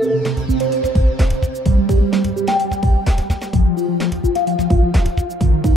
やった!